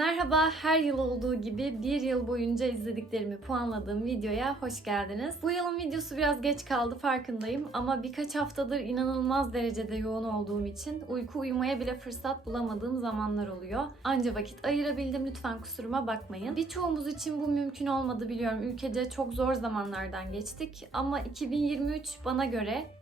Merhaba, her yıl olduğu gibi bir yıl boyunca izlediklerimi puanladığım videoya hoş geldiniz. Bu yılın videosu biraz geç kaldı farkındayım ama birkaç haftadır inanılmaz derecede yoğun olduğum için uyku uyumaya bile fırsat bulamadığım zamanlar oluyor. Anca vakit ayırabildim lütfen kusuruma bakmayın. Birçoğumuz için bu mümkün olmadı biliyorum. Ülkece çok zor zamanlardan geçtik ama 2023 bana göre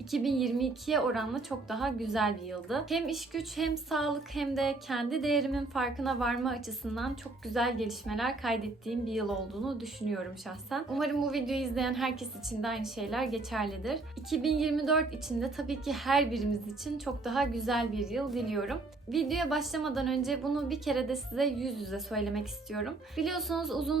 2022'ye oranla çok daha güzel bir yıldı. Hem iş güç hem sağlık hem de kendi değerimin farkına varma açısından çok güzel gelişmeler kaydettiğim bir yıl olduğunu düşünüyorum şahsen. Umarım bu videoyu izleyen herkes için de aynı şeyler geçerlidir. 2024 için de tabii ki her birimiz için çok daha güzel bir yıl diliyorum. Videoya başlamadan önce bunu bir kere de size yüz yüze söylemek istiyorum. Biliyorsunuz uzun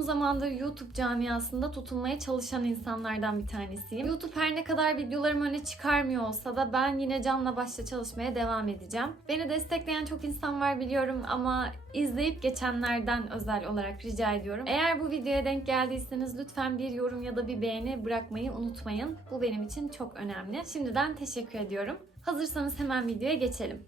zamandır YouTube camiasında tutunmaya çalışan insanlardan bir tanesiyim. YouTube her ne kadar videolarımı öne çıkarmıyor olsa da ben yine canla başla çalışmaya devam edeceğim. Beni destekleyen çok insan var biliyorum ama izleyip geçenlerden özel olarak rica ediyorum. Eğer bu videoya denk geldiyseniz lütfen bir yorum ya da bir beğeni bırakmayı unutmayın. Bu benim için çok önemli. Şimdiden teşekkür ediyorum. Hazırsanız hemen videoya geçelim.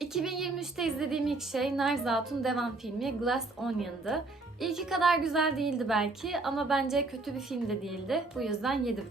2023'te izlediğim ilk şey Knives Out'un devam filmi Glass Onion'dı. İlki kadar güzel değildi belki ama bence kötü bir film de değildi. Bu yüzden 7,5.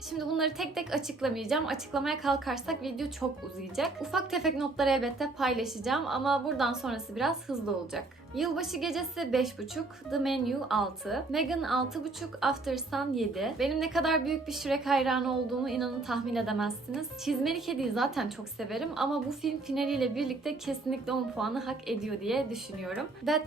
Şimdi bunları tek tek açıklamayacağım. Açıklamaya kalkarsak video çok uzayacak. Ufak tefek notları elbette paylaşacağım ama buradan sonrası biraz hızlı olacak. Yılbaşı gecesi 5.5, The Menu 6, Megan 6.5, After Sun 7. Benim ne kadar büyük bir Shrek hayranı olduğumu inanın tahmin edemezsiniz. Çizmeli Kedi'yi zaten çok severim ama bu film finaliyle birlikte kesinlikle 10 puanı hak ediyor diye düşünüyorum. That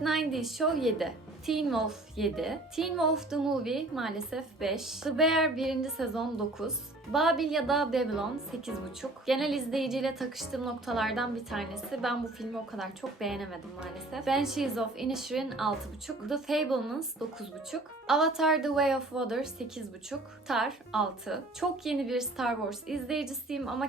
90's Show 7. Teen Wolf 7. Teen Wolf The Movie maalesef 5. The Bear 1. sezon 9. Babil ya da Babylon 8.5. Genel izleyiciyle takıştığım noktalardan bir tanesi. Ben bu filmi o kadar çok beğenemedim maalesef. Banshees of Inisherin 6.5. The Fablemans 9.5. Avatar The Way of Water 8.5. Tar 6. Çok yeni bir Star Wars izleyicisiyim ama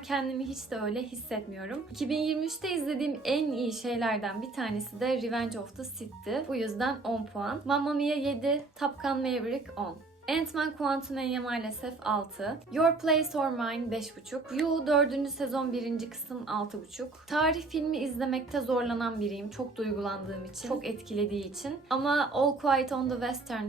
kendimi hiç de öyle hissetmiyorum. 2023'te izlediğim en iyi şeylerden bir tanesi de Revenge of the Sith'ti. Bu yüzden 10 puan. Mamma Mia 7, Top Gun Maverick 10. Ant-Man Quantumania maalesef 6. Your Place or Mine 5.5. You 4. sezon 1. kısım 6.5. Tarih filmi izlemekte zorlanan biriyim. Çok duygulandığım için, çok etkilediği için. Ama All Quiet on the Western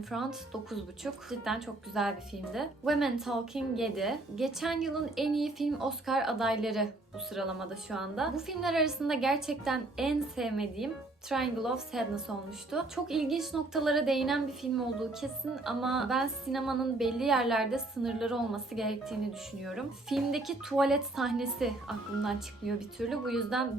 Front 9.5. Cidden çok güzel bir filmdi. Women Talking 7. Geçen yılın en iyi film Oscar adayları bu sıralamada şu anda. Bu filmler arasında gerçekten en sevmediğim Triangle of Sadness olmuştu. Çok ilginç noktalara değinen bir film olduğu kesin ama ben sinemanın belli yerlerde sınırları olması gerektiğini düşünüyorum. Filmdeki tuvalet sahnesi aklımdan çıkmıyor bir türlü. Bu yüzden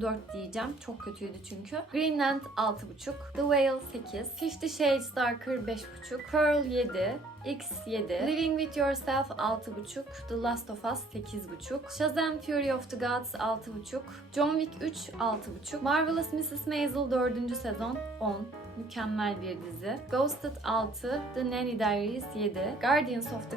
4 diyeceğim. Çok kötüydü çünkü. Greenland 6.5, The Whale 8, Fifty Shades Darker 5.5, Pearl 7, X7, Living With Yourself 6.5, The Last of Us 8.5, Shazam Fury of the Gods 6.5, John Wick 3 6.5, Marvelous Mrs. Maisel 4. sezon 10, mükemmel bir dizi. Ghosted 6, The Nanny Diaries 7, Guardians of the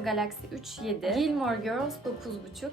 Galaxy 3 7, Gilmore Girls 9.5,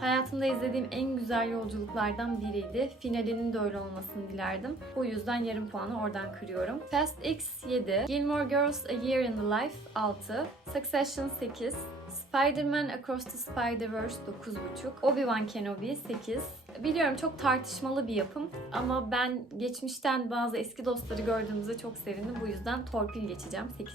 Hayatımda izlediğim en güzel yolculuklardan biriydi. Finalinin de öyle olmasını dilerdim. Bu yüzden yarım puanı oradan kırıyorum. Fast X 7, Gilmore Girls A Year in the Life 6, Succession 8, Spider-Man Across the Spider-Verse 9.5, Obi-Wan Kenobi 8. Biliyorum çok tartışmalı bir yapım ama ben geçmişten bazı eski dostları gördüğümüzde çok sevindim. Bu yüzden torpil geçeceğim 8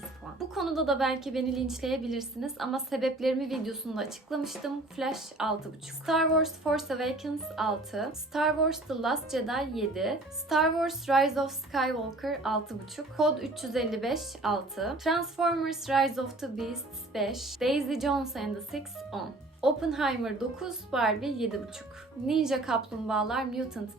puan. Bu konuda da belki beni linçleyebilirsiniz ama sebeplerimi videosunda açıklamıştım. Flash 6.5. Star Wars Force Awakens 6. Star Wars The Last Jedi 7. Star Wars Rise of Skywalker 6.5. Code 355 6. Transformers Rise of the Beasts 5. Daisy Jones and the Six 10. Oppenheimer 9, Barbie 7.5. Ninja Kaplumbağalar Mutant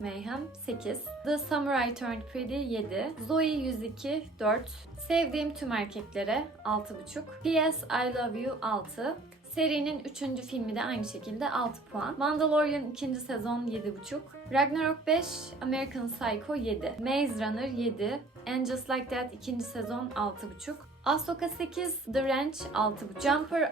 Mayhem 8. The Samurai Turned Pretty 7. Zoe 102 4. Sevdiğim tüm erkeklere 6.5. P.S. I Love You 6. Serinin 3. filmi de aynı şekilde 6 puan. Mandalorian 2. sezon 7.5. Ragnarok 5, American Psycho 7. Maze Runner 7. And Just Like That 2. sezon 6.5. Ahsoka 8, The Ranch 6.5, Jumper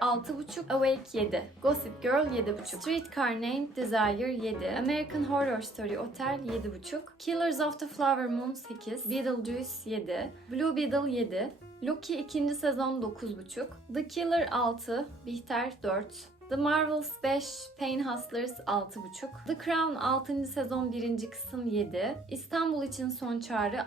6.5, Awake 7, Gossip Girl 7.5, Streetcar Named Desire 7, American Horror Story Hotel 7.5, Killers of the Flower Moon 8, Beetlejuice 7, Blue Beetle 7, Loki 2. sezon 9.5, The Killer 6, Bihter 4, The Marvels 5, Payne Hustlers 6.5, The Crown 6. sezon 1. kısım 7, İstanbul için son çağrı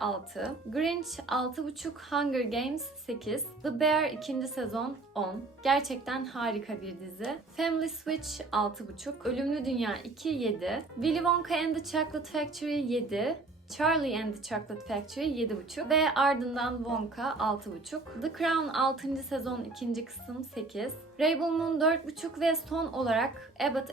6, Grinch 6.5, Hunger Games 8, The Bear 2. sezon 10. Gerçekten harika bir dizi. Family Switch 6.5, Ölümlü Dünya 2 7, Willy Wonka and the Chocolate Factory 7, Charlie and the Chocolate Factory 7.5 ve ardından Wonka 6.5. The Crown 6. sezon 2. kısım 8. Rebel Moon 4.5 ve son olarak Abbott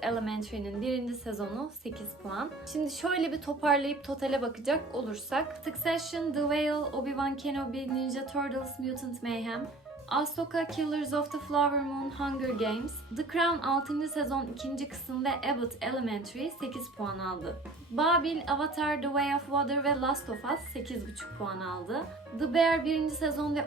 Elementary'nin 1. sezonu 8 puan. Şimdi şöyle bir toparlayıp totale bakacak olursak Succession, The Whale, Obi-Wan Kenobi, Ninja Turtles, Mutant Mayhem, Ahsoka, Killers of the Flower Moon, Hunger Games, The Crown 6. sezon 2. kısım ve Abbott Elementary 8 puan aldı. Babil, Avatar, The Way of Water ve Last of Us 8,5 puan aldı. The Bear 1. sezon ve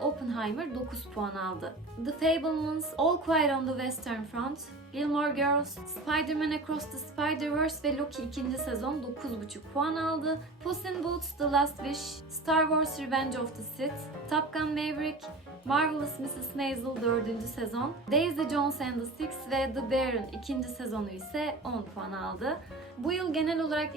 Oppenheimer 9 puan aldı. The Fablemans, All Quiet on the Western Front, Gilmore Girls, Spider-Man Across the Spider-Verse ve Loki 2. sezon 9,5 puan aldı. Puss in Boots, The Last Wish, Star Wars Revenge of the Sith, Top Gun Maverick, Marvelous Mrs. Maisel 4. sezon, Daisy Jones and the Six ve The Bear'ın 2. sezonu ise 10 puan aldı. Bu yıl genel olarak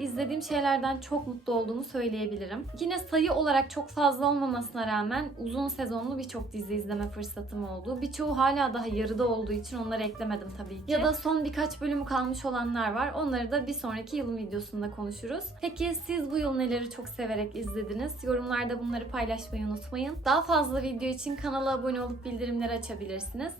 izlediğim şeylerden çok mutlu olduğumu söyleyebilirim. Yine sayı olarak çok fazla olmamasına rağmen uzun sezonlu birçok dizi izleme fırsatım oldu. Birçoğu hala daha yarıda olduğu için onları eklemedim tabii ki. Ya da son birkaç bölümü kalmış olanlar var. Onları da bir sonraki yılın videosunda konuşuruz. Peki siz bu yıl neleri çok severek izlediniz? Yorumlarda bunları paylaşmayı unutmayın. Daha fazla video için kanala abone olup bildirimleri açabilirsiniz.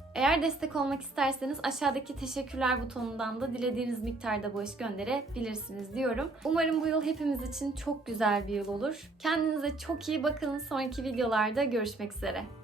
Eğer destek olmak isterseniz aşağıdaki teşekkürler butonundan da dilediğiniz miktarda bağış gönderebilirsiniz diyorum. Umarım bu yıl hepimiz için çok güzel bir yıl olur. Kendinize çok iyi bakın. Sonraki videolarda görüşmek üzere.